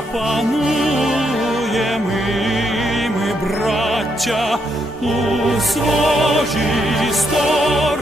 запануємо ми, браття, у своїй сторонці.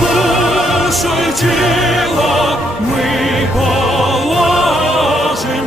Душу й ми положим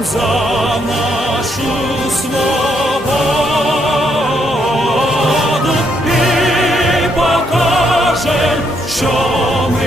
за нашу свободу і покажем, що